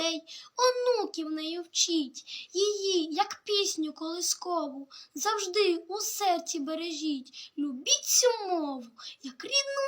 дітей, онуків нею вчіть, її, як пісню колискову, завжди у серці бережіть, любіть цю мову, як рідну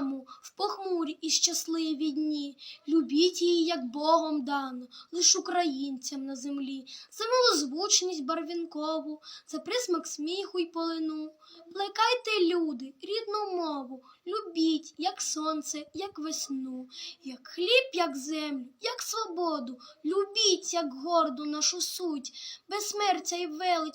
маму в похмурі і щасливі дні. Любіть її, як Богом дано, лиш українцям на землі, за милозвучність барвінкову, за присмак сміху й полину. Плекайте, люди, рідну мову, любіть, як сонце, як весну, як хліб, як землю, як свободу, любіть, як горду нашу суть, безсмертя й велич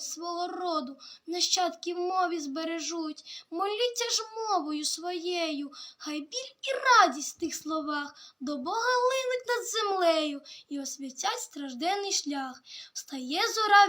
свого роду, нащадки в мові збережуть, моліться ж мовою своєю, хай біль і радість в тих словах до Бога линуть над землею і освітять стражденний шлях. Встає зора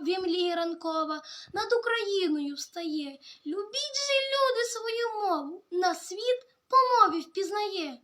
в імлі, ранкова, над Україною встає. Любіть же, люди, свою мову, на світ по мові впізнає.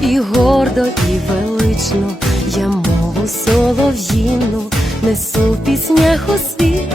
І гордо, і велично я мову солов'їну несу в піснях у світ,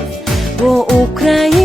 бо українське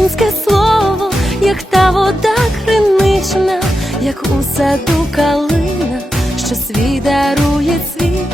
як у саду калина, що світ дарує цвіт,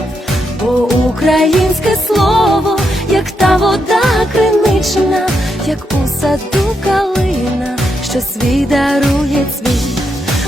бо українське слово, як та вода кринична, як у саду калина, що світ дарує цвіт.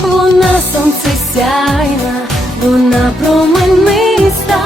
Вона сонце сяйна, вона промениста,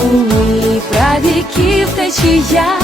у ній правіків течія,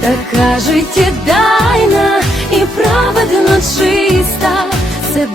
така життєдайна і праведно чиста, це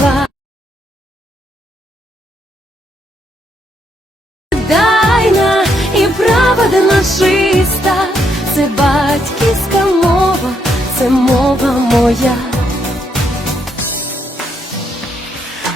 дайна і праведно чиста, це батьківська мова, це мова моя.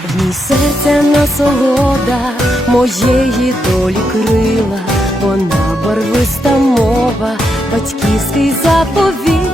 В ній серця насолода моєї долі крила, вона барвиста мова, батьківський заповіт,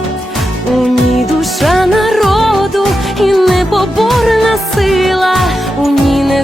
у ній душа народу і сила, у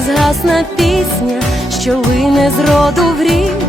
ній не згасна пісня, що лине з роду в рід,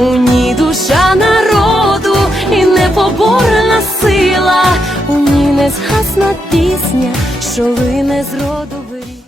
у ній душа народу і непоборна сила, у ній не згасна пісня, що лине з роду в рід.